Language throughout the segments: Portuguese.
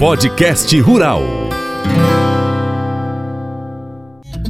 Podcast Rural.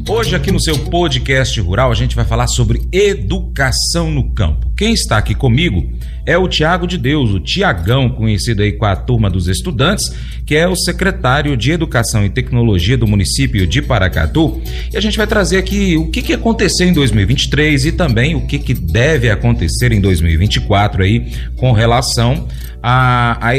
Hoje, aqui no seu podcast rural, a gente vai falar sobre educação no campo. Quem está aqui comigo é o Tiago de Deus, o Tiagão, conhecido aí com a turma dos estudantes, que é o secretário de Educação e Tecnologia do município de Paracatu. E a gente vai trazer aqui o que, que aconteceu em 2023 e também o que, que deve acontecer em 2024 aí com relação à, à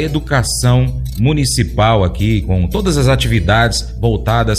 educação municipal aqui, com todas as atividades voltadas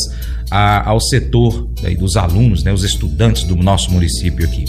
a, ao setor aí, dos alunos, né, os estudantes do nosso município aqui.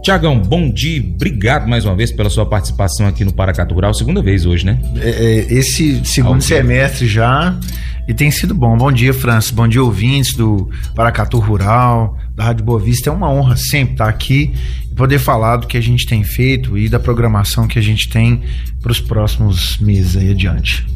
Tiagão, bom dia, obrigado mais uma vez pela sua participação aqui no Paracatu Rural, segunda vez hoje, né? É, é, esse segundo semestre já, e tem sido bom. Bom dia, França, bom dia, ouvintes do Paracatu Rural, da Rádio Boa Vista. É uma honra sempre estar aqui e poder falar do que a gente tem feito e da programação que a gente tem para os próximos meses aí adiante.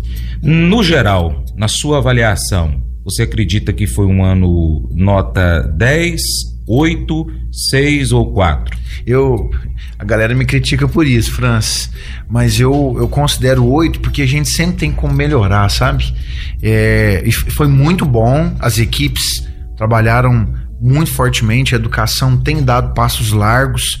No geral, na sua avaliação, você acredita que foi um ano nota 10, 8, 6 ou 4? Eu, a galera me critica por isso, Francis, mas eu, eu considero 8 porque a gente sempre tem como melhorar, sabe? É, e foi muito bom, as equipes trabalharam muito fortemente, a educação tem dado passos largos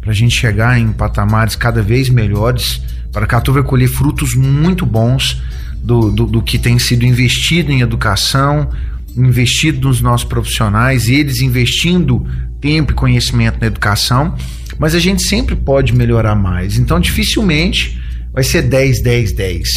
para a gente chegar em patamares cada vez melhores. Para Catu vai colher frutos muito bons do, do, do que tem sido investido em educação, investido nos nossos profissionais, eles investindo tempo e conhecimento na educação, mas a gente sempre pode melhorar mais. Então, dificilmente vai ser 10, 10, 10,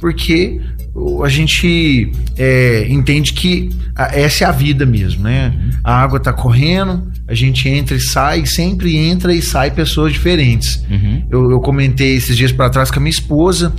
porque a gente é, entende que essa é a vida mesmo, né? A água está correndo, a gente entra e sai, sempre entra e sai pessoas diferentes. Uhum. Eu, eu comentei esses dias para trás com a minha esposa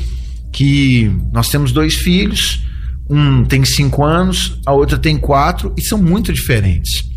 que nós temos dois filhos, um tem cinco anos, a outra tem quatro, e são muito diferentes.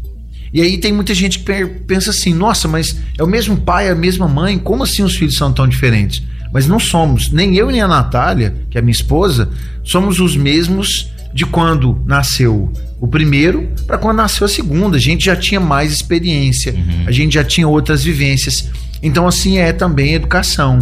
E aí tem muita gente que pensa assim: nossa, mas é o mesmo pai, a mesma mãe, como assim os filhos são tão diferentes? Mas não somos, nem eu nem a Natália, que é minha esposa, somos os mesmos de quando nasceu o primeiro para quando nasceu a segunda. A gente já tinha mais experiência, uhum. a gente já tinha outras vivências. Então, assim é também a educação.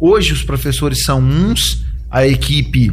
Hoje os professores são uns, a equipe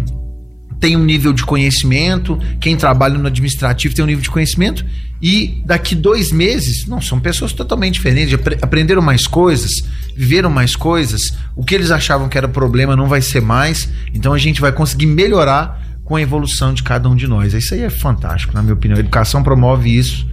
tem um nível de conhecimento, quem trabalha no administrativo tem um nível de conhecimento, e daqui dois meses, não, são pessoas totalmente diferentes, aprenderam mais coisas, viveram mais coisas, o que eles achavam que era problema não vai ser mais, então a gente vai conseguir melhorar com a evolução de cada um de nós. Isso aí é fantástico, na minha opinião. A educação promove isso.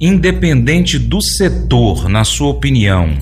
Independente do setor, na sua opinião,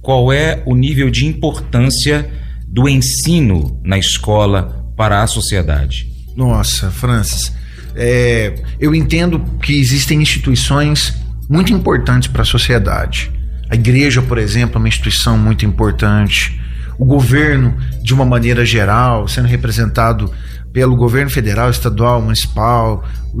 qual é o nível de importância do ensino na escola para a sociedade? Nossa, Francis, é, eu entendo que existem instituições muito importantes para a sociedade. A igreja, por exemplo, é uma instituição muito importante. O governo, de uma maneira geral, sendo representado pelo governo federal, estadual, municipal, o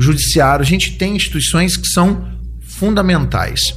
judiciário, a gente tem instituições que são fundamentais,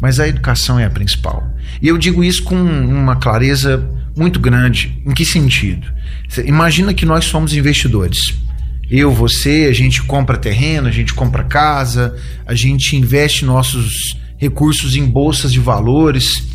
mas a educação é a principal. E eu digo isso com uma clareza muito grande. Em que sentido? Imagina que nós somos investidores. Eu, você, a gente compra terreno, a gente compra casa, a gente investe nossos recursos em bolsas de valores,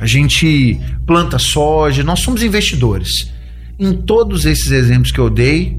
a gente planta soja, nós somos investidores. Em todos esses exemplos que eu dei,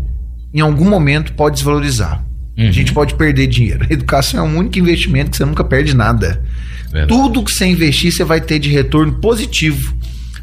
em algum momento pode desvalorizar. Uhum. A gente pode perder dinheiro. A educação é o único investimento que você nunca perde nada. Verdade. Tudo que você investir, você vai ter de retorno positivo.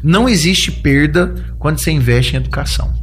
Não existe perda quando você investe em educação.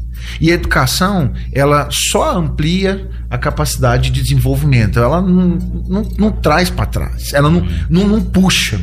E a educação, ela só amplia a capacidade de desenvolvimento. Ela não, não, não traz para trás, ela não, não, não puxa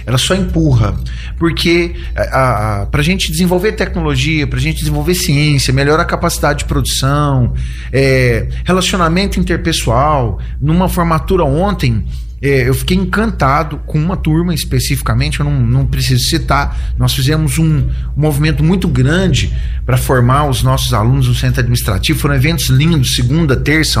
ela só empurra. Porque para a gente desenvolver tecnologia, para a gente desenvolver ciência, melhorar a capacidade de produção, é, relacionamento interpessoal, numa formatura ontem, eu fiquei encantado com uma turma especificamente, eu não, não preciso citar. Nós fizemos um, um movimento muito grande para formar os nossos alunos no centro administrativo. Foram eventos lindos, segunda, terça,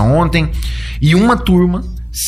ontem. E uma turma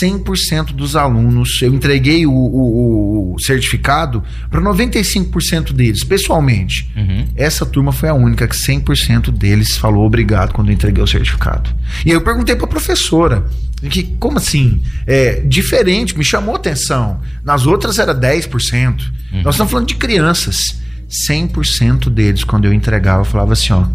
100% dos alunos, eu entreguei o, o, o certificado para 95% deles, pessoalmente. Uhum. Essa turma foi a única que 100% deles falou obrigado quando eu entreguei o certificado. E aí eu perguntei para a professora, que, como assim? É, diferente, me chamou atenção. Nas outras era 10%. Uhum. Nós estamos falando de crianças. 100% deles, quando eu entregava, falava assim: ó,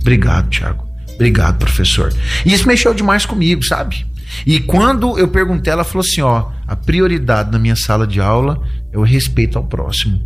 obrigado, Tiago. Obrigado, professor. E isso mexeu demais comigo, sabe? E quando eu perguntei, ela falou assim: ó, a prioridade na minha sala de aula é o respeito ao próximo.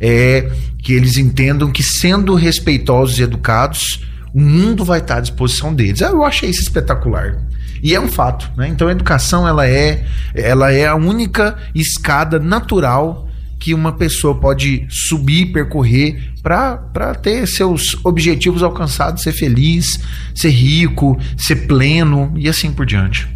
É que eles entendam que, sendo respeitosos e educados, o mundo vai estar à disposição deles. Eu achei isso espetacular. E é um fato, né? Então a educação ela é, ela é a única escada natural que uma pessoa pode subir, percorrer para ter seus objetivos alcançados, ser feliz, ser rico, ser pleno e assim por diante.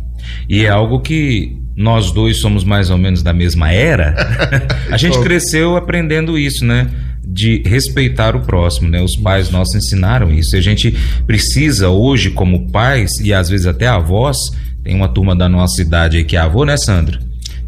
E é algo que nós dois somos mais ou menos da mesma era. a gente cresceu aprendendo isso, né? De respeitar o próximo, né? Os pais nossos ensinaram isso. E a gente precisa hoje, como pais e às vezes até avós, tem uma turma da nossa idade aí que é avô, né, Sandro?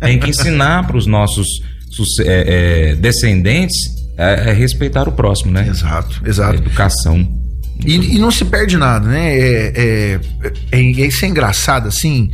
Tem que ensinar para os nossos é, é, descendentes a, a, respeitar o próximo, né? Exato, exato. Educação. E, e, não se perde nada, né? É, é, é, isso é engraçado, assim.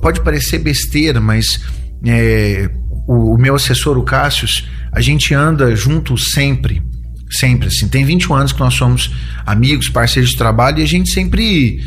Pode parecer besteira, mas é, o, o, meu assessor, o Cássius, a gente anda junto sempre. Sempre, assim. Tem 21 anos que nós somos amigos, parceiros de trabalho, e a gente sempre.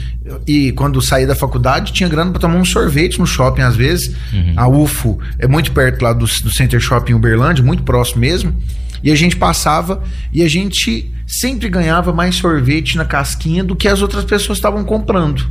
E quando saí da faculdade, tinha grana para tomar um sorvete no shopping, às vezes. Uhum. A UFO é muito perto lá do, do Center Shopping Uberlândia, muito próximo mesmo. E a gente passava e a gente sempre ganhava mais sorvete na casquinha do que as outras pessoas estavam comprando.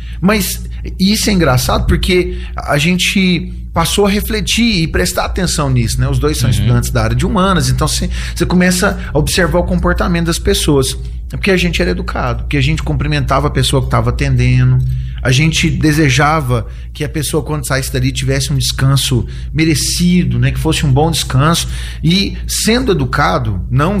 Mas isso é engraçado porque a gente passou a refletir e prestar atenção nisso, né? Os dois são uhum. estudantes da área de humanas, então você começa a observar o comportamento das pessoas. É porque a gente era educado, porque a gente cumprimentava a pessoa que estava atendendo, a gente desejava que a pessoa, quando saísse dali, tivesse um descanso merecido, né? que fosse um bom descanso. E sendo educado, não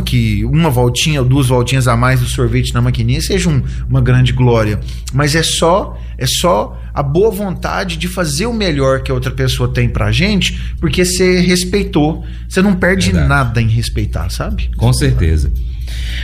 que uma voltinha ou duas voltinhas a mais do sorvete na maquininha seja um, uma grande glória, mas é só, é só a boa vontade de fazer o melhor que a outra pessoa tem pra gente, porque você respeitou. Você não perde Verdade. nada em respeitar, sabe? Com certeza.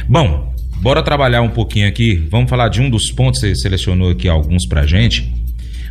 Bom, Bora trabalhar um pouquinho aqui. Vamos falar de um dos pontos, você selecionou aqui alguns pra gente.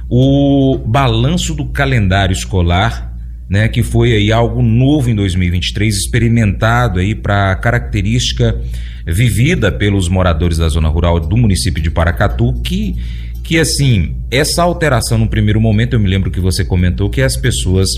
O balanço do calendário escolar, né, que foi aí algo novo em 2023, experimentado aí para característica vivida pelos moradores da zona rural do município de Paracatu, que que assim, essa alteração no primeiro momento, eu me lembro que você comentou que as pessoas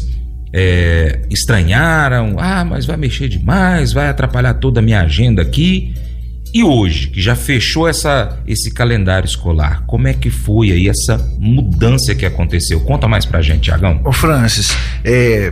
é, estranharam, ah, mas vai mexer demais, vai atrapalhar toda a minha agenda aqui. E hoje, que já fechou essa, esse calendário escolar, como é que foi aí essa mudança que aconteceu? Conta mais pra gente, Tiagão. Ô Francis, é,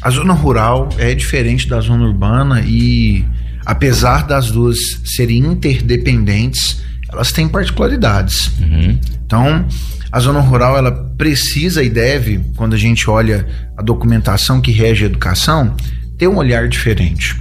a zona rural é diferente da zona urbana e apesar das duas serem interdependentes, elas têm particularidades. Uhum. Então, a zona rural ela precisa e deve, quando a gente olha a documentação que rege a educação, ter um olhar diferente.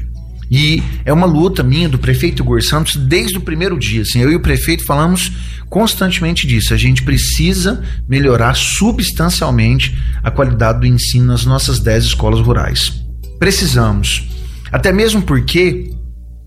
E é uma luta minha do prefeito Igor Santos desde o primeiro dia. Assim, eu e o prefeito falamos constantemente disso. A gente precisa melhorar substancialmente a qualidade do ensino nas nossas 10 escolas rurais. Precisamos. Até mesmo porque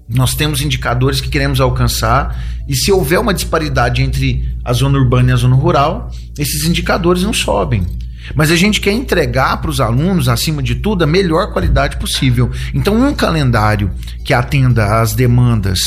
nós temos indicadores que queremos alcançar e se houver uma disparidade entre a zona urbana e a zona rural, esses indicadores não sobem. Mas a gente quer entregar para os alunos, acima de tudo, a melhor qualidade possível. Então, um calendário que atenda às demandas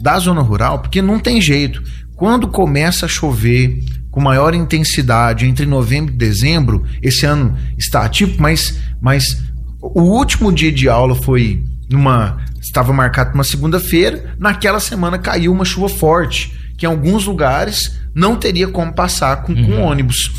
da zona rural, porque não tem jeito. Quando começa a chover com maior intensidade entre novembro e dezembro, esse ano está ativo, mas, mas o último dia de aula foi numa. estava marcado uma segunda-feira, naquela semana caiu uma chuva forte, que em alguns lugares não teria como passar com, uhum. com ônibus.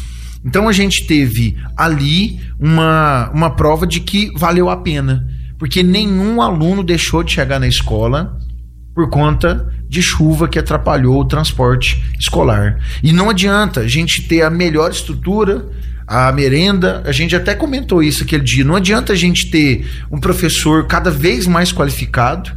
Então a gente teve ali uma, uma prova de que valeu a pena, porque nenhum aluno deixou de chegar na escola por conta de chuva que atrapalhou o transporte escolar. E não adianta a gente ter a melhor estrutura, a merenda, a gente até comentou isso aquele dia. Não adianta a gente ter um professor cada vez mais qualificado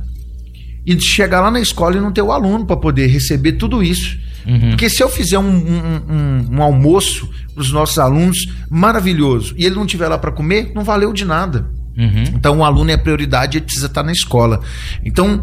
e chegar lá na escola e não ter o aluno para poder receber tudo isso. Uhum. Porque se eu fizer um, um, um, um almoço para os nossos alunos maravilhoso e ele não tiver lá para comer, não valeu de nada. Uhum. Então o aluno é prioridade, ele precisa estar na escola. Então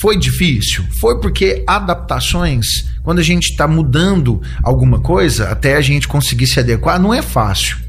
foi difícil? Foi porque adaptações, quando a gente está mudando alguma coisa, até a gente conseguir se adequar, não é fácil.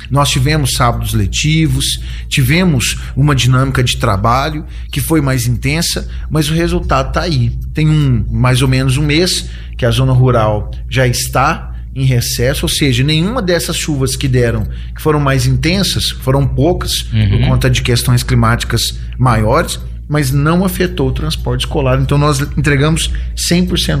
Nós tivemos sábados letivos, tivemos uma dinâmica de trabalho que foi mais intensa, mas o resultado está aí. tem um mais ou menos um mês que a zona rural já está em recesso, ou seja, nenhuma dessas chuvas que deram, que foram mais intensas, foram poucas uhum. por conta de questões climáticas maiores, mas não afetou o transporte escolar. Então nós entregamos 100%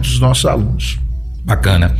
dos nossos alunos. Bacana.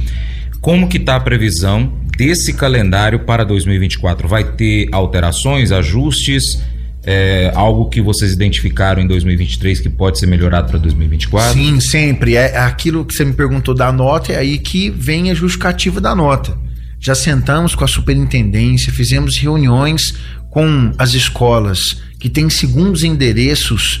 Como que está a previsão desse calendário para 2024? Vai ter alterações, ajustes? É, algo que vocês identificaram em 2023 que pode ser melhorado para 2024? Sim, sempre. É aquilo que você me perguntou da nota, é aí que vem a justificativa da nota. Já sentamos com a superintendência, fizemos reuniões com as escolas que têm segundos endereços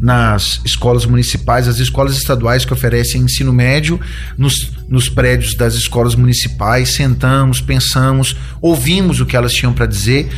nas escolas municipais, as escolas estaduais que oferecem ensino médio, nos, nos prédios das escolas municipais, sentamos, pensamos, ouvimos o que elas tinham para dizer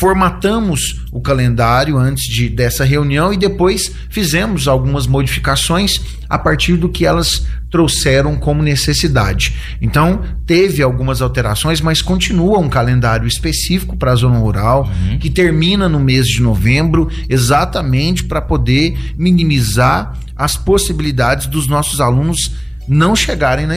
formatamos o calendário antes de, dessa reunião e depois fizemos algumas modificações a partir do que elas trouxeram como necessidade. Então, teve algumas alterações, mas continua um calendário específico para a zona rural, uhum. que termina no mês de novembro, exatamente para poder minimizar as possibilidades dos nossos alunos não chegarem na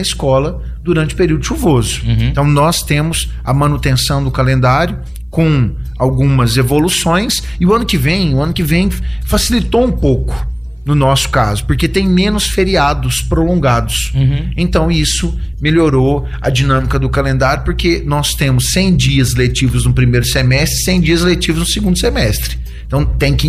escola durante o período chuvoso. Uhum. Então, nós temos a manutenção do calendário com algumas evoluções e o ano que vem, o ano que vem facilitou um pouco no nosso caso, porque tem menos feriados prolongados. Uhum. Então isso melhorou a dinâmica do calendário, porque nós temos 100 dias letivos no primeiro semestre, 100 dias letivos no segundo semestre. Então tem que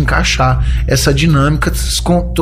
encaixar essa dinâmica,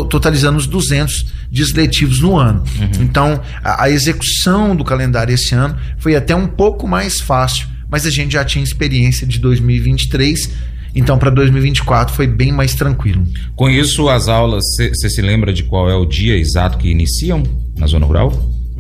totalizando os 200 dias letivos no ano. Uhum. Então a, a execução do calendário esse ano foi até um pouco mais fácil mas a gente já tinha experiência de 2023. Então, para 2024 foi bem mais tranquilo. Com isso, as aulas, você se lembra de qual é o dia exato que iniciam na zona rural?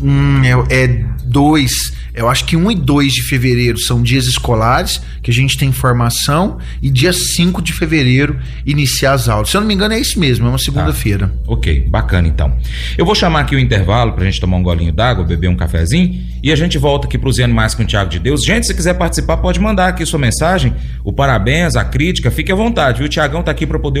Hum, é, é dois eu acho que 1 e 2 de fevereiro são dias escolares, que a gente tem formação, e dia 5 de fevereiro iniciar as aulas. Se eu não me engano, é isso mesmo, é uma segunda-feira. Tá. Ok, bacana então. Eu vou chamar aqui o intervalo pra gente tomar um golinho d'água, beber um cafezinho, e a gente volta aqui pros Animais com o Tiago de Deus. Gente, se quiser participar, pode mandar aqui sua mensagem, o parabéns, a crítica, fique à vontade, viu? O Tiagão tá aqui para poder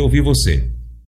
ouvir você.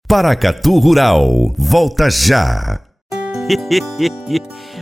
Paracatu Rural, volta já!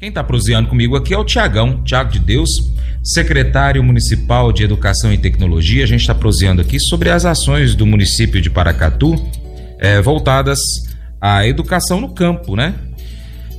Quem está proseando comigo aqui é o Tiagão, Tiago de Deus, secretário municipal de Educação e Tecnologia. A gente está proseando aqui sobre as ações do município de Paracatu é, voltadas à educação no campo, né?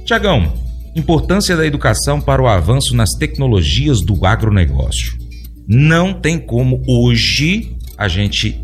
Tiagão, importância da educação para o avanço nas tecnologias do agronegócio. Não tem como hoje a gente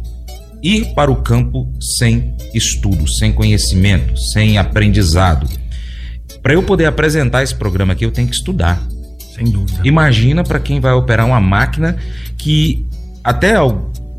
ir para o campo sem estudo, sem conhecimento, sem aprendizado. Para eu poder apresentar esse programa aqui, eu tenho que estudar. Sem dúvida. Imagina para quem vai operar uma máquina que até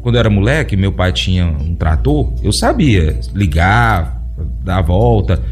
quando eu era moleque, meu pai tinha um trator, eu sabia ligar, dar a volta.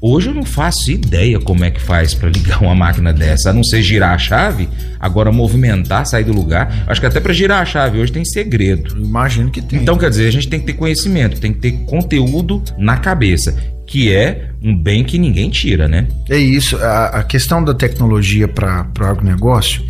Hoje eu não faço ideia como é que faz para ligar uma máquina dessa, a não ser girar a chave, agora movimentar, sair do lugar. Acho que até para girar a chave hoje tem segredo. Eu imagino que tem. Então quer dizer, a gente tem que ter conhecimento, tem que ter conteúdo na cabeça, que é um bem que ninguém tira, né? É isso. A, a questão da tecnologia para o agronegócio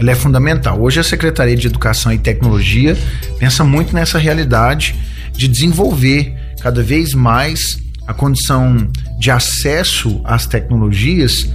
ela é fundamental. Hoje a Secretaria de Educação e Tecnologia pensa muito nessa realidade de desenvolver cada vez mais a condição de acesso às tecnologias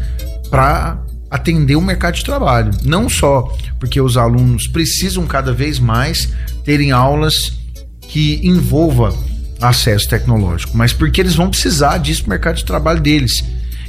para atender o mercado de trabalho. Não só porque os alunos precisam cada vez mais terem aulas que envolva acesso tecnológico, mas porque eles vão precisar disso no mercado de trabalho deles.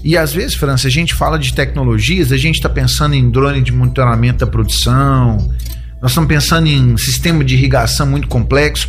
E às vezes, França, a gente fala de tecnologias, a gente está pensando em drone de monitoramento da produção, nós estamos pensando em sistema de irrigação muito complexo.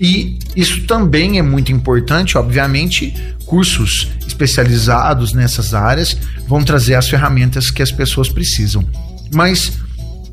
E isso também é muito importante, obviamente, cursos especializados nessas áreas vão trazer as ferramentas que as pessoas precisam. Mas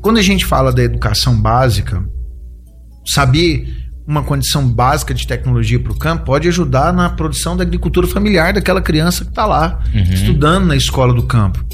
quando a gente fala da educação básica, saber uma condição básica de tecnologia para o campo pode ajudar na produção da agricultura familiar daquela criança que está lá uhum. estudando na escola do campo.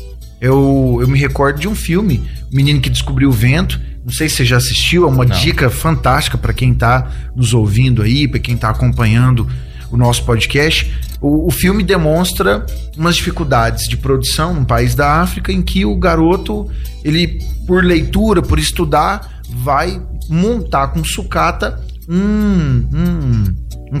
Eu, eu me recordo de um filme, O Menino que Descobriu o Vento. Não sei se você já assistiu, é uma Não. dica fantástica para quem está nos ouvindo aí, para quem está acompanhando o nosso podcast. O, o, filme demonstra umas dificuldades de produção num país da África em que o garoto, ele, por leitura, por estudar, vai montar com sucata um, um, um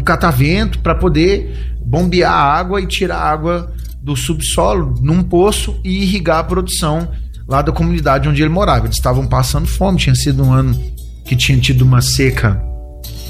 catavento para poder bombear a água e tirar a água do subsolo num poço e irrigar a produção lá da comunidade onde ele morava. Eles estavam passando fome, tinha sido um ano que tinha tido uma seca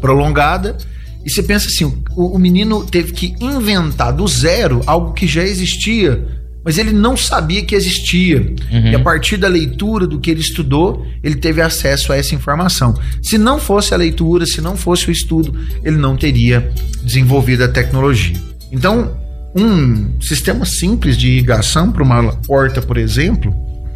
prolongada. E você pensa assim: o, o menino teve que inventar do zero algo que já existia, mas ele não sabia que existia. Uhum. E a partir da leitura do que ele estudou, ele teve acesso a essa informação. Se não fosse a leitura, se não fosse o estudo, ele não teria desenvolvido a tecnologia. Então, um sistema simples de irrigação para uma horta, por exemplo,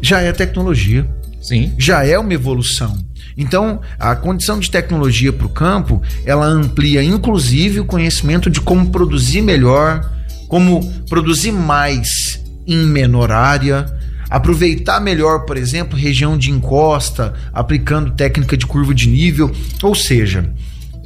já é tecnologia. Sim. Já é uma evolução. Então, a condição de tecnologia para o campo, ela amplia inclusive o conhecimento de como produzir melhor, como produzir mais em menor área, aproveitar melhor, por exemplo, região de encosta, aplicando técnica de curva de nível. Ou seja,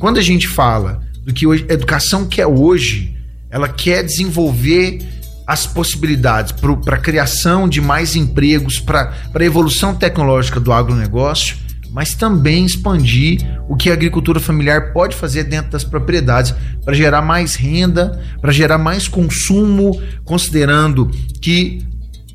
quando a gente fala do que hoje, educação quer hoje, ela quer desenvolver as possibilidades para a criação de mais empregos, para a evolução tecnológica do agronegócio, mas também expandir o que a agricultura familiar pode fazer dentro das propriedades para gerar mais renda, para gerar mais consumo, considerando que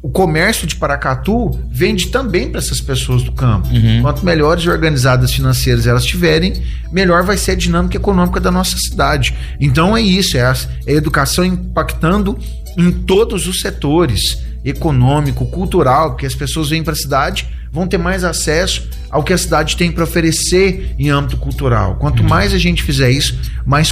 o comércio de Paracatu vende também para essas pessoas do campo. Uhum. Quanto melhores e organizadas financeiras elas tiverem, melhor vai ser a dinâmica econômica da nossa cidade. Então é isso, é a, é a educação impactando em todos os setores, econômico, cultural, porque as pessoas vêm para a cidade vão ter mais acesso ao que a cidade tem para oferecer em âmbito cultural. Quanto uhum. mais a gente fizer isso, mais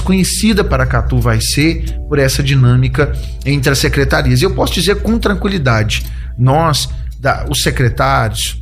conhecida Paracatu vai ser por essa dinâmica entre as secretarias. E eu posso dizer com tranquilidade, nós, da, os secretários,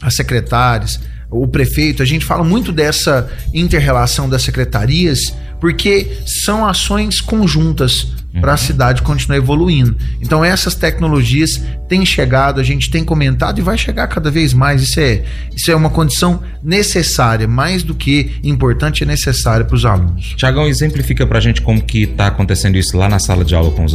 as secretárias, o prefeito, a gente fala muito dessa inter-relação das secretarias, porque são ações conjuntas para a uhum. cidade continuar evoluindo. Então essas tecnologias têm chegado, a gente tem comentado e vai chegar cada vez mais. Isso é, isso é uma condição necessária, mais do que importante, é necessária para os alunos. Tiagão, exemplifica para a gente como que está acontecendo isso lá na sala de aula com os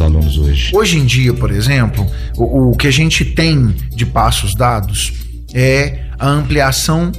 alunos hoje. Hoje em dia, por exemplo, o, o que a gente tem de passos dados é a ampliação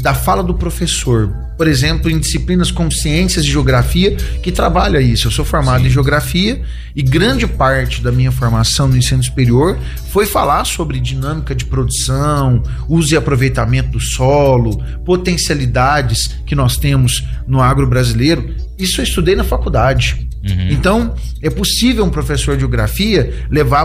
da fala do professor por exemplo, em disciplinas como ciências de geografia, que trabalha isso. Eu sou formado Sim. em geografia e grande parte da minha formação no ensino superior foi falar sobre dinâmica de produção, uso e aproveitamento do solo, potencialidades que nós temos no agro brasileiro. Isso eu estudei na faculdade. Uhum. Então, é possível um professor de geografia levar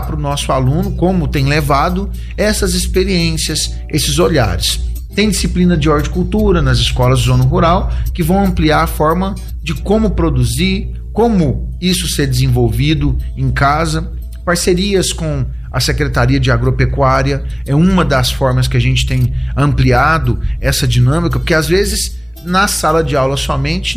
para o nosso aluno, como tem levado, essas experiências, esses olhares. Tem disciplina de horticultura nas escolas de zona rural que vão ampliar a forma de como produzir, como isso ser desenvolvido em casa. Parcerias com a Secretaria de Agropecuária é uma das formas que a gente tem ampliado essa dinâmica, porque às vezes na sala de aula somente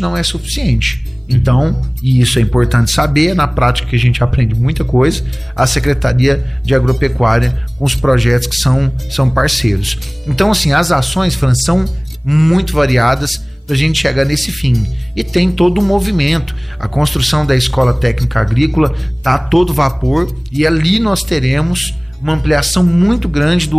não é suficiente. Então, e isso é importante saber, na prática que a gente aprende muita coisa, a Secretaria de Agropecuária com os projetos que são, são parceiros. Então, assim, as ações, Fran, são muito variadas para a gente chegar nesse fim. E tem todo um movimento. A construção da Escola Técnica Agrícola está todo vapor e ali nós teremos uma ampliação muito grande do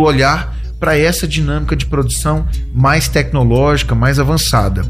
olhar para essa dinâmica de produção mais tecnológica, mais avançada.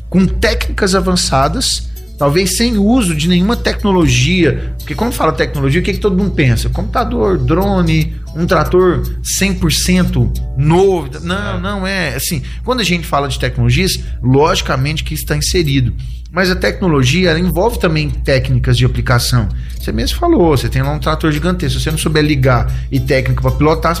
Com técnicas avançadas, talvez sem uso de nenhuma tecnologia. Porque quando fala tecnologia, o que, que todo mundo pensa? Computador, drone, um trator 100% novo. Não, não é assim. Quando a gente fala de tecnologias, logicamente que está inserido. Mas a tecnologia ela envolve também técnicas de aplicação. Você mesmo falou, você tem lá um trator gigantesco. Se você não souber ligar e técnica para pilotar, você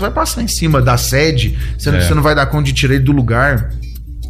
vai passar em cima da sede, você, é. não, você não vai dar conta de tirar ele do lugar.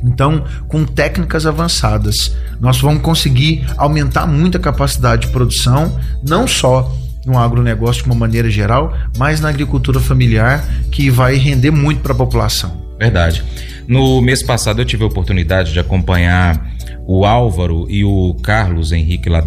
Então, com técnicas avançadas, nós vamos conseguir aumentar muito a capacidade de produção, não só no agronegócio de uma maneira geral, mas na agricultura familiar, que vai render muito para a população. Verdade. No mês passado eu tive a oportunidade de acompanhar o Álvaro e o Carlos Henrique lá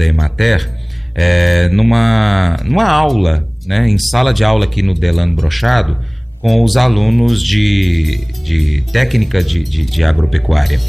é, numa, numa aula, né, em sala de aula aqui no Delano Brochado, com os alunos de, de técnica de, de, de agropecuária.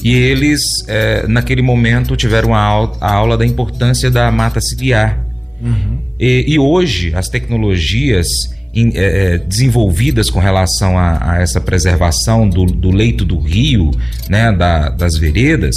E eles, é, naquele momento, tiveram a, aula, a aula da importância da mata ciliar. Uhum. E, e, hoje, as tecnologias in, é, desenvolvidas com relação a, a essa preservação do, do, leito do rio, né, da, das veredas,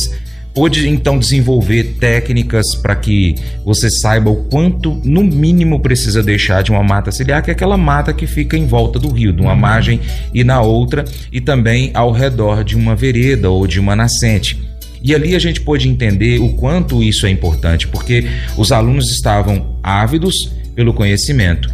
pôde então desenvolver técnicas para que você saiba o quanto, no mínimo, precisa deixar de uma mata ciliar, que é aquela mata que fica em volta do rio, de uma margem e na outra, e também ao redor de uma vereda ou de uma nascente. E ali a gente pôde entender o quanto isso é importante, porque os alunos estavam ávidos pelo conhecimento.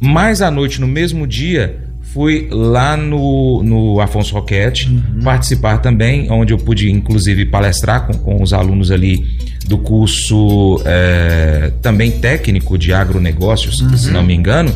Mais à noite, no mesmo dia, fui lá no, no Afonso Roquete uhum. participar também, onde eu pude inclusive palestrar com, com os alunos ali do curso é, também técnico de agronegócios, uhum. se não me engano,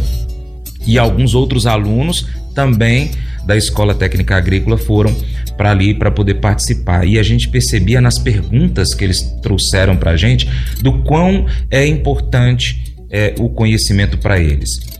e alguns outros alunos também da Escola Técnica Agrícola foram para ali para poder participar. E a gente percebia nas perguntas que eles trouxeram para a gente do quão é importante é, o conhecimento para eles.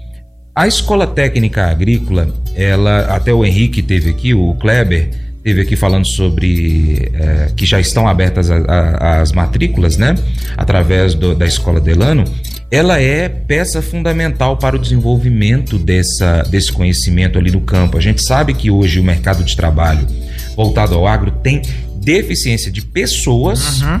A escola técnica agrícola, ela até o Henrique teve aqui, o Kleber teve aqui falando sobre é, que já estão abertas a, a, as matrículas, né? Através do, da escola Delano, ela é peça fundamental para o desenvolvimento dessa, desse conhecimento ali no campo. A gente sabe que hoje o mercado de trabalho voltado ao agro tem deficiência de pessoas uhum.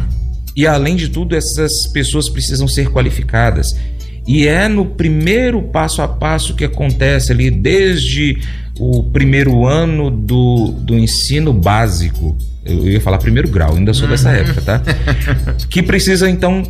e além de tudo essas pessoas precisam ser qualificadas. E é no primeiro passo a passo que acontece ali, desde o primeiro ano do, do ensino básico. Eu, ia falar primeiro grau, ainda sou dessa uhum. época, tá? que precisa então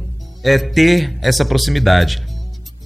é, ter essa proximidade.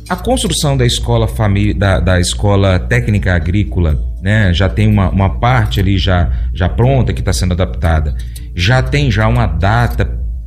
A construção da escola família, da, da escola técnica agrícola, né, já tem uma, uma parte ali já, já pronta que está sendo adaptada. Já tem já uma data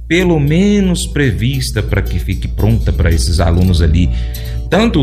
pelo menos prevista para que fique pronta para esses alunos ali, tanto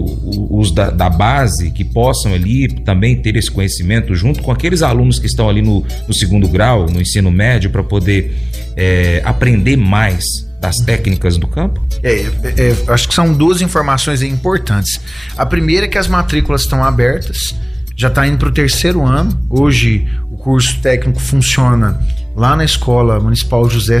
os da, da, base que possam ali também ter esse conhecimento junto com aqueles alunos que estão ali no, no segundo grau, no ensino médio, para poder é, aprender mais das técnicas do campo? É, é, acho que são duas informações importantes. A primeira é que as matrículas estão abertas, já está indo para o terceiro ano. Hoje o curso técnico funciona lá na Escola Municipal José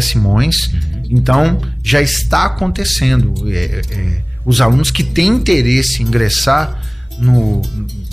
Simões. Então, já está acontecendo. É, é, os alunos que têm interesse em ingressar no,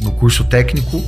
no curso técnico,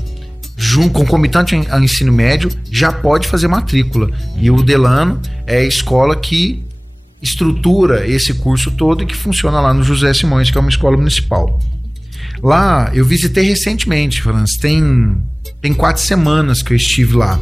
junto, concomitante ao ensino médio, já pode fazer matrícula. E o Delano é a escola que estrutura esse curso todo e que funciona lá no José Simões, que é uma escola municipal. Lá, eu visitei recentemente, Franz, tem, tem quatro semanas que eu estive lá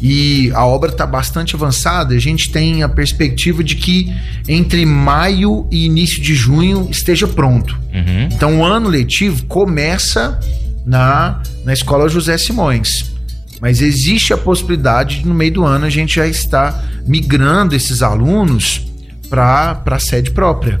e a obra está bastante avançada. A gente tem a perspectiva de que entre maio e início de junho esteja pronto. Uhum. Então, o ano letivo começa na, na escola José Simões. Mas existe a possibilidade de, no meio do ano, a gente já estar migrando esses alunos para a sede própria.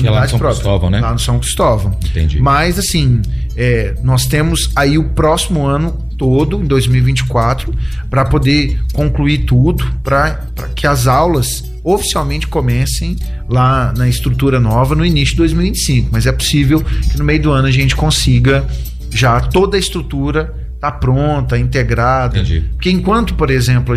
Que é lá no São própria, Cristóvão, né? Lá no São Cristóvão. Entendi. Mas, assim, é, nós temos aí o próximo ano todo, em 2024, para poder concluir tudo, para que as aulas oficialmente comecem lá na estrutura nova no início de 2025. Mas é possível que no meio do ano a gente consiga já toda a estrutura tá pronta, integrada. Entendi. Porque enquanto, por exemplo, a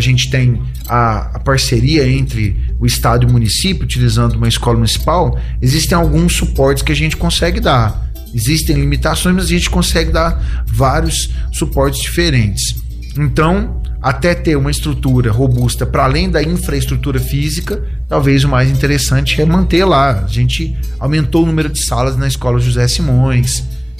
gente tem a, a, parceria entre o Estado e o município, utilizando uma escola municipal, existem alguns suportes que a gente consegue dar. Existem limitações, mas a gente consegue dar vários suportes diferentes. Então, até ter uma estrutura robusta para além da infraestrutura física, talvez o mais interessante é manter lá. A gente aumentou o número de salas na escola José Simões,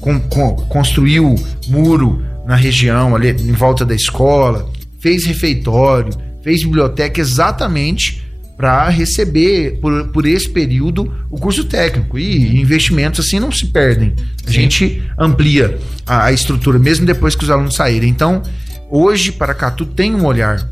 com, com, construiu muro na região ali em volta da escola, fez refeitório, fez biblioteca exatamente para receber por, por esse período o curso técnico. E investimentos assim não se perdem. A Sim. gente amplia a, a, estrutura, mesmo depois que os alunos saírem. Então, hoje, Paracatu tem um olhar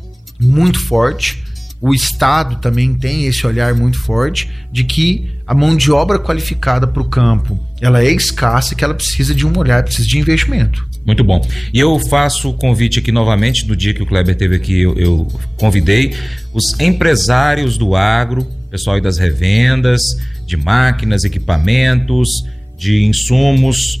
muito forte. O Estado também tem esse olhar muito forte de que a mão de obra qualificada para o campo ela é escassa e que ela precisa de um olhar, precisa de investimento. Muito bom. E eu faço o convite aqui novamente, do dia que o Kleber teve aqui, eu, eu convidei os empresários do agro, pessoal aí das revendas, de máquinas, equipamentos, de insumos,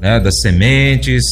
né, das sementes.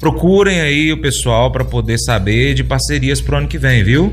Procurem aí o pessoal para poder saber de parcerias para o ano que vem, viu?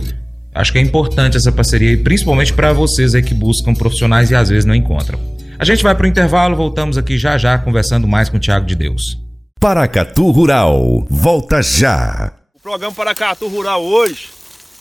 Acho que é importante essa parceria, principalmente para vocês aí que buscam profissionais e às vezes não encontram. A gente vai para o intervalo, voltamos aqui já já conversando mais com o Tiago de Deus. Paracatu Rural, volta já. O programa Paracatu Rural hoje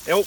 é o,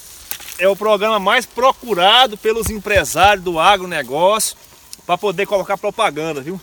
é o programa mais procurado pelos empresários do agronegócio para poder colocar propaganda, viu?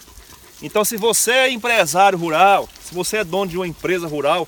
Então, se você é empresário rural, se você é dono de uma empresa rural,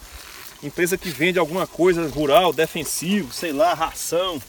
empresa que vende alguma coisa rural, defensivo, sei lá, ração,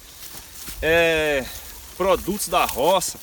é, produtos da roça,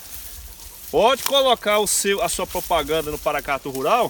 pode colocar o seu, a sua propaganda no Paracatu Rural,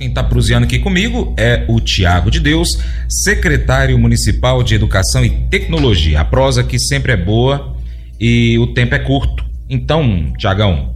Quem está proseando aqui comigo é o Tiago de Deus, secretário municipal de Educação e Tecnologia. A prosa aqui sempre é boa e o tempo é curto. Então, Tiagão,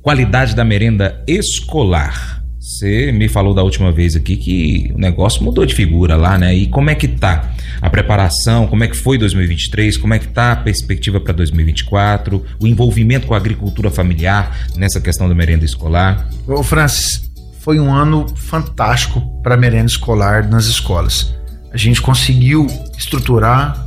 qualidade da merenda escolar. Você me falou da última vez aqui que o negócio mudou de figura lá, né? E como é que tá a preparação? Como é que foi 2023? Como é que tá a perspectiva para 2024? O envolvimento com a agricultura familiar nessa questão da merenda escolar? Ô Francis, foi um ano fantástico para a merenda escolar nas escolas. A gente conseguiu estruturar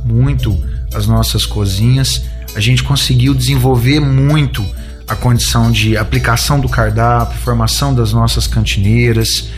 muito as nossas cozinhas, a gente conseguiu desenvolver muito a condição de aplicação do cardápio, formação das nossas cantineiras.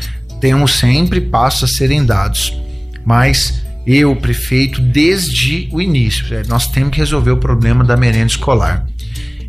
Temos sempre passos a serem dados, mas eu, prefeito, desde o início, é, nós temos que resolver o problema da merenda escolar.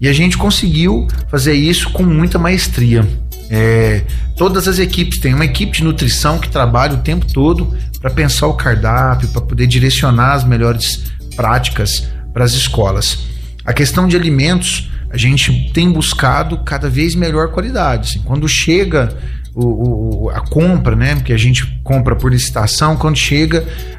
E a gente conseguiu fazer isso com muita maestria. É, todas as equipes têm uma equipe de nutrição que trabalha o tempo todo para pensar o cardápio, para poder direcionar as melhores práticas para as escolas. A questão de alimentos, a gente tem buscado cada vez melhor qualidade. Assim, quando chega o, o, a compra, né? Porque a gente compra por licitação, quando chega,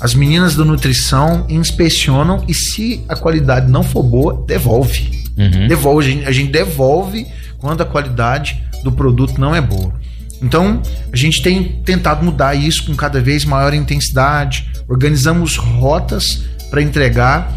as meninas da nutrição inspecionam e se a qualidade não for boa, devolve. Uhum. Devolve, a gente, a gente devolve quando a qualidade do produto não é boa. Então, a gente tem tentado mudar isso com cada vez maior intensidade, organizamos rotas para entregar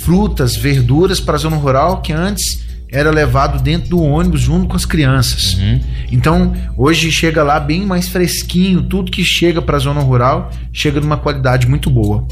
frutas, verduras para a zona rural que antes era levado dentro do ônibus junto com as crianças. Uhum. Então, hoje chega lá bem mais fresquinho, tudo que chega para a zona rural chega numa qualidade muito boa.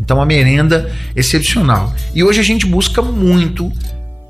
Então, a merenda excepcional. E hoje a gente busca muito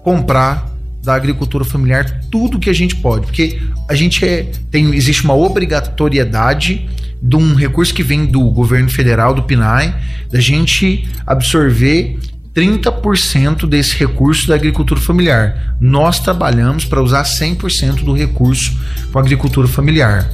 comprar da agricultura familiar tudo que a gente pode, porque a gente é, tem existe uma obrigatoriedade de um recurso que vem do governo federal, do PNAE, da gente absorver 30% desse recurso da agricultura familiar. Nós trabalhamos para usar 100% do recurso com a agricultura familiar.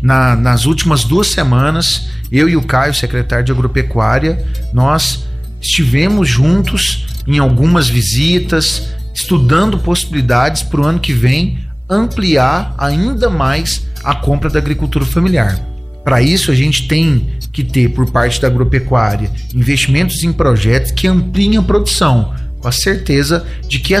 Na, nas últimas duas semanas, eu e o Caio, secretário de Agropecuária, nós estivemos juntos em algumas visitas, estudando possibilidades para o ano que vem ampliar ainda mais a compra da agricultura familiar. Para isso, a gente tem que ter por parte da agropecuária investimentos em projetos que ampliem a produção, com a certeza de que a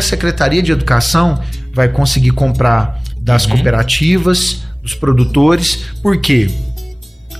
Secretaria de Educação vai conseguir comprar das uhum. cooperativas, dos produtores, porque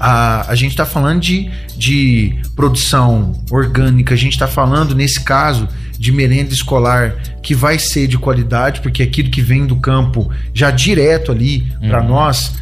a, a gente está falando de, de produção orgânica, a gente está falando, nesse caso, de merenda escolar que vai ser de qualidade, porque aquilo que vem do campo já direto ali uhum. para nós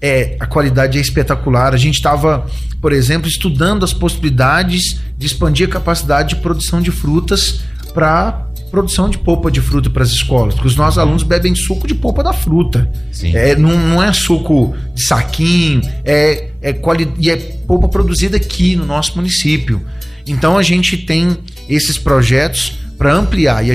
é, a qualidade é espetacular. A gente estava, por exemplo, estudando as possibilidades de expandir a capacidade de produção de frutas para produção de polpa de fruta para as escolas, porque os nossos alunos bebem suco de polpa da fruta. Sim. É, não, não é suco de saquinho, é, é quali e é polpa produzida aqui no nosso município. Então a gente tem esses projetos para ampliar e a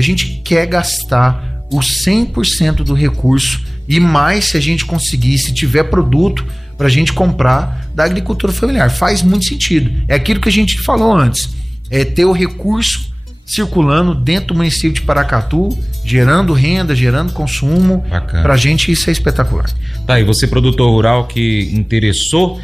gente quer gastar o 100% do recurso e mais se a gente conseguir, se tiver produto para a gente comprar da agricultura familiar. Faz muito sentido. É aquilo que a gente falou antes. É ter o recurso circulando dentro do município de Paracatu, gerando renda, gerando consumo. Bacana. Pra gente isso é espetacular. Tá, e você, produtor rural que interessou,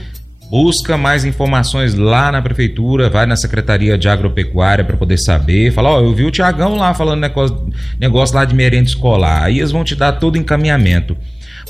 busca mais informações lá na prefeitura, vai na Secretaria de Agropecuária para poder saber. Fala, ó, eu vi o Tiagão lá falando negócio, negócio lá de merenda escolar. Aí eles vão te dar todo o encaminhamento.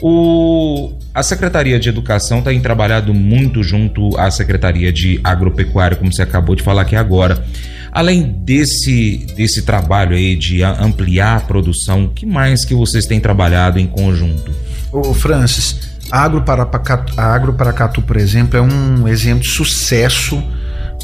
O, a Secretaria de Educação tem trabalhado muito junto à Secretaria de Agropecuária, como você acabou de falar aqui agora. Além desse, desse trabalho aí de ampliar a produção, que mais que vocês têm trabalhado em conjunto? Ô, Francis, a Agro Paracatu, a Agro Paracatu, por exemplo, é um exemplo de sucesso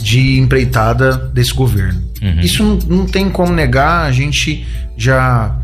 de empreitada desse governo. Uhum. Isso não, não tem como negar, a gente já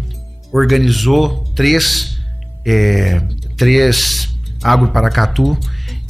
organizou três, é, três Agro Paracatu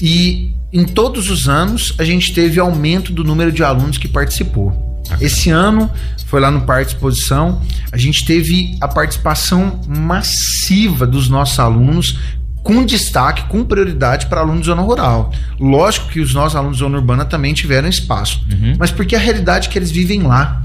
e em todos os anos a gente teve aumento do número de alunos que participou. Esse ano foi lá no Parque de Exposição, a gente teve a participação massiva dos nossos alunos com destaque, com prioridade para alunos de zona rural. Lógico que os nossos alunos de zona urbana também tiveram espaço, mas porque a realidade é que eles vivem lá.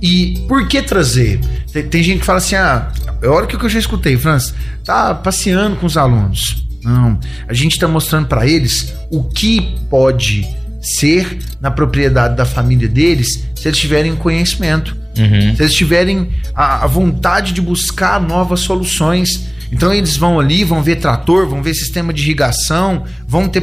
E por que trazer? Tem, tem gente que fala assim: ah, olha o que eu já escutei, Francis, tá passeando com os alunos. Não, a gente está mostrando para eles o que pode ser na propriedade da família deles se eles tiverem conhecimento, Uhum. se eles tiverem a, a vontade de buscar novas soluções. Então eles vão ali, vão ver trator, vão ver sistema de irrigação, vão ter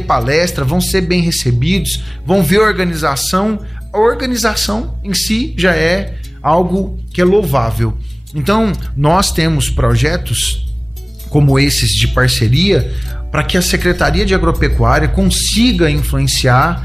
palestra, vão ser bem recebidos, vão ver organização. A organização em si já é algo que é louvável. Então nós temos projetos como esses de parceria para que a Secretaria de Agropecuária consiga influenciar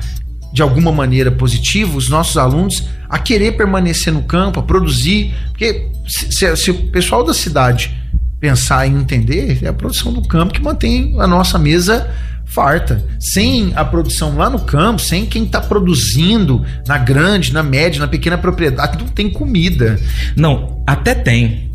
de alguma maneira positiva os nossos alunos a querer permanecer no campo, a produzir, porque se, se- se o pessoal da cidade pensar e entender, é a produção do campo que mantém a nossa mesa farta. Sem a produção lá no campo, sem quem está produzindo na grande, na média, na pequena propriedade, não tem comida. Não, até tem.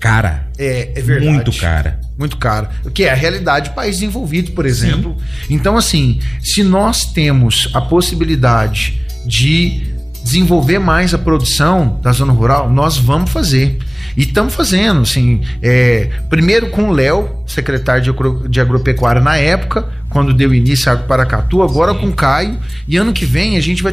Cara. É, é verdade. Muito cara. Muito caro. O que é a realidade de país desenvolvido, por exemplo. Então, assim, se nós temos a possibilidade de desenvolver mais a produção da zona rural, nós vamos fazer. E estamos fazendo, assim, é, primeiro com o Léo, secretário de, agro- de agropecuária na época, quando deu início a Paracatu, agora com o Caio, e ano que vem a gente vai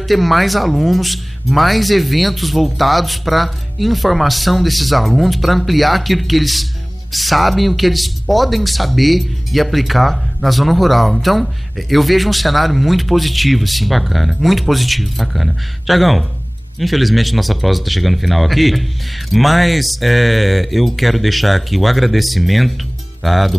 ter mais alunos, mais eventos voltados para informação desses alunos, para ampliar aquilo que eles sabem o que eles podem saber e aplicar na zona rural. Então, eu vejo um cenário muito positivo, assim. Bacana. Muito positivo. Bacana. Tiagão, infelizmente nossa prosa está chegando no final aqui, mas é, eu quero deixar aqui o agradecimento tá, do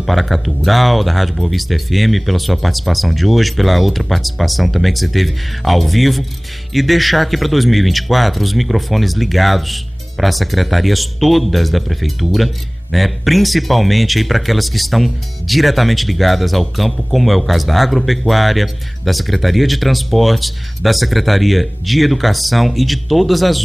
Paracatu Rural, da Rádio Boa Vista FM, pela sua participação de hoje, pela outra participação também que você teve ao vivo, e deixar aqui para 2024 os microfones ligados para as secretarias todas da prefeitura, né, principalmente aí para aquelas que estão diretamente ligadas ao campo, como é o caso da agropecuária, da Secretaria de Transportes, da Secretaria de Educação e de todas as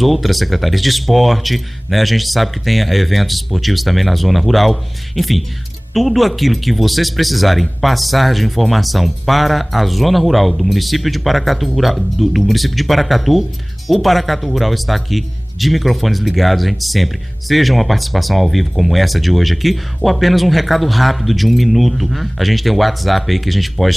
outras secretarias de esporte, né? A gente sabe que tem eh, eventos esportivos também na zona rural. Enfim, tudo aquilo que vocês precisarem passar de informação para a zona rural do município de Paracatu, do, do município de Paracatu, o Paracatu Rural está aqui de microfones ligados, a gente sempre, seja uma participação ao vivo como essa de hoje aqui, ou apenas um recado rápido de um minuto. A gente tem o WhatsApp aí que a gente pode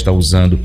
estar usando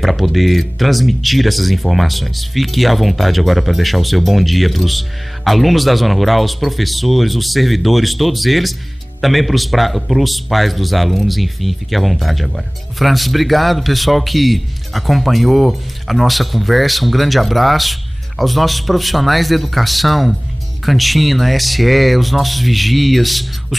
para poder transmitir essas informações. Fique à vontade agora para deixar o seu bom dia para os alunos da zona rural, os professores, os servidores, todos eles também para os pais dos alunos, enfim, fique à vontade agora. Francis, obrigado, pessoal que acompanhou a nossa conversa. Um grande abraço aos nossos profissionais da educação, cantina, SE, os nossos vigias, os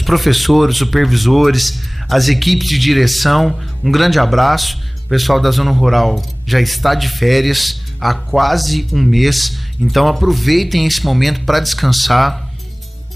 professores, supervisores, as equipes de direção. Um grande abraço. O pessoal da Zona Rural já está de férias há quase um mês, então aproveitem esse momento para descansar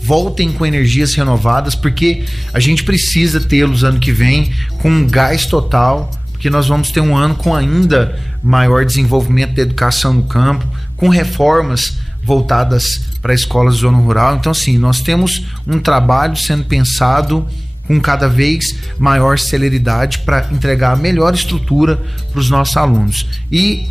voltem com energias renovadas, porque a gente precisa tê-los ano que vem com um gás total, porque nós vamos ter um ano com ainda maior desenvolvimento da educação no campo, com reformas voltadas para escolas de zona rural. Então, assim, nós temos um trabalho sendo pensado com cada vez maior celeridade para entregar a melhor estrutura para os nossos alunos. E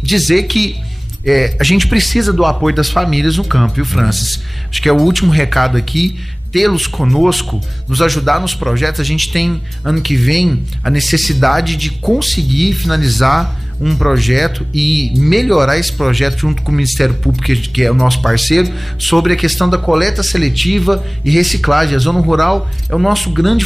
dizer que é, a gente precisa do apoio das famílias no campo, viu, Francis? Acho que é o último recado aqui tê-los conosco, nos ajudar nos projetos. A gente tem ano que vem a necessidade de conseguir finalizar um projeto e melhorar esse projeto junto com o Ministério Público, que é o nosso parceiro, sobre a questão da coleta seletiva e reciclagem. A zona rural é o nosso grande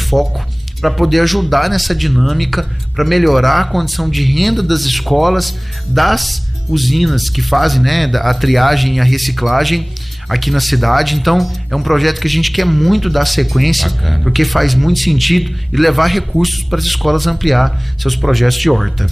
foco para poder ajudar nessa dinâmica, para melhorar a condição de renda das escolas, das usinas que fazem né, a triagem e a reciclagem aqui na cidade. Então, é um projeto que a gente quer muito dar sequência, Bacana. porque faz muito sentido e levar recursos para as escolas ampliar seus projetos de horta.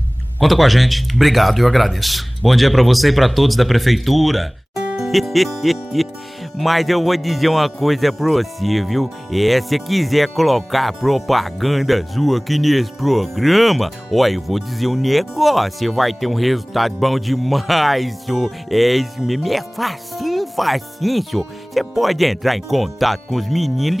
Conta com a gente. Obrigado, eu agradeço. Bom dia para você e para todos da prefeitura. Mas eu vou dizer uma coisa pra você, viu? É, se quiser colocar propaganda sua aqui nesse programa, ó, eu vou dizer um negócio, você vai ter um resultado bom demais, senhor. É isso mesmo, é facinho, facinho, senhor. Você pode entrar em contato com os meninos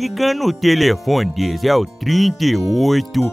ligando o telefone deles, é o 38,